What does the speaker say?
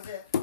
was it.